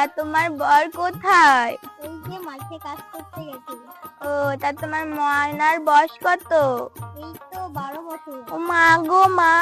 তা তোমার বর কোথায়? এই যে মাঠে কাজ করতে গেছে ও তা তোমার ময়নার বয়স কত? এই তো বারো বছর। ও মা গো মা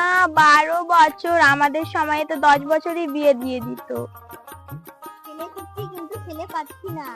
বারো বছর। আমাদের সময়ে তো দশ বছরই বিয়ে দিয়ে দিত। ছেলে খুঁজছি কিন্তু ছেলে পাচ্ছি না।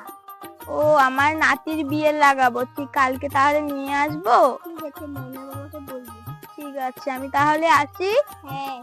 ও আমার নাতির বিয়ে লাগাবো। ঠিক কালকে তাহলে নিয়ে আসব? ঠিক আছে ময়না বাবাকে বলবি। ঠিক আছে আমি তাহলে আসি। হ্যাঁ।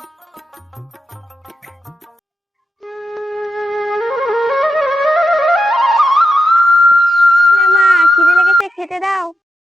দাও।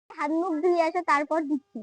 হাত মুখ ধুয়ে আসো তারপর দিচ্ছি।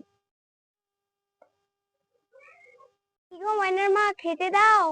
মা, খেতে দাও।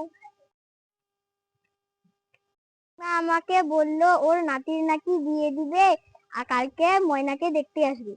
মা আমাকে বলল, ওর নাতির নাকি বিয়ে দিবে, আর কালকে ময়নাকে দেখতে আসবে।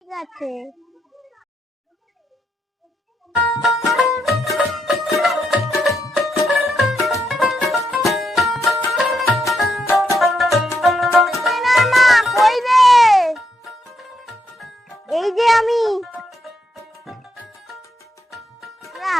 ঠিক আছে।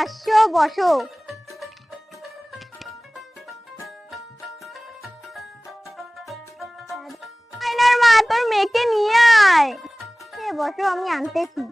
আসছো বসো। মা তোর মেয়েকে নিয়ে আয়। বসো আমি আনতেছি।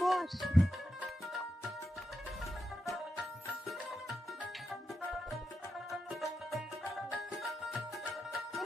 বস।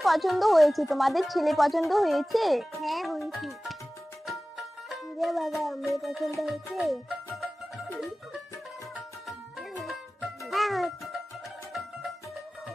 পছন্দ হয়েছে? তোমাদের ছেলে পছন্দ হয়েছে? হ্যাঁ হয়েছি। রে বাবা মেয়ে পছন্দ হ্যাঁ হয়েছে।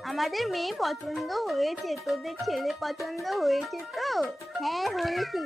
আমাদের মেয়ে পছন্দ হয়েছে। তোদের ছেলে পছন্দ হয়েছে তো? হ্যাঁ হয়েছে।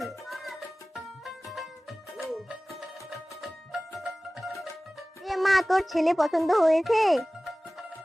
এ মা তোর ছেলে পছন্দ হয়েছে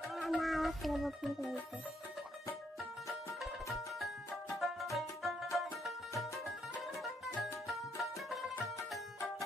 হ্যাঁ, মা আমার ছেলে পছন্দ হয়েছে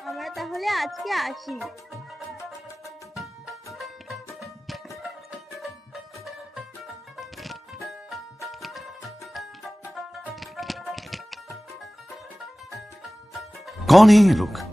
আমরা তাহলে আজকে আসি कौन है ये लोग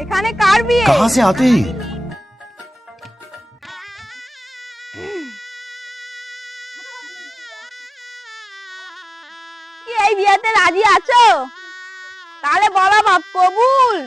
এখানে কার বিয়ে कहाँ से आते हैं ये? কি এই বিয়েতে রাজি আছো তাহলে বলো বাপ কবুল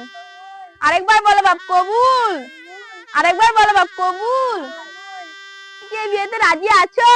আরেকবার বলো বাপ কবুল আরেকবার বলো বাপ কবুল কি এই বিয়েতে রাজি আছো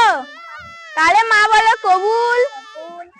তাহলে মা বলো কবুল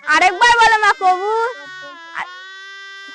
আরেকবার বলো মা কবুল আ-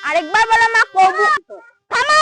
আরেকবার বলো মা কবুল থামো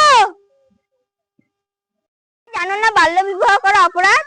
জানো না বাল্য বিবাহ করা অপরাধ?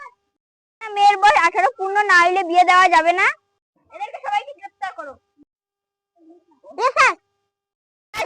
মেয়ের বয়স আঠারো, পূর্ণ না হইলে বিয়ে দেওয়া যাবে না? এদেরকে সবাইকে গ্রেফতার করো।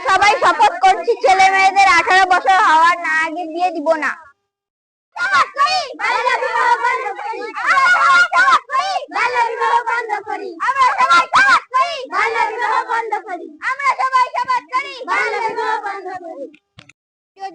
সবাই শপথ করছি, ছেলে মেয়েদের আঠারো বছর হওয়ার না আগে বিয়ে দিব না।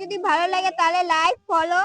যদি ভালো লাগে তাহলে লাইক ফলো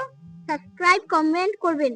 সাবস্ক্রাইব কমেন্ট করবেন।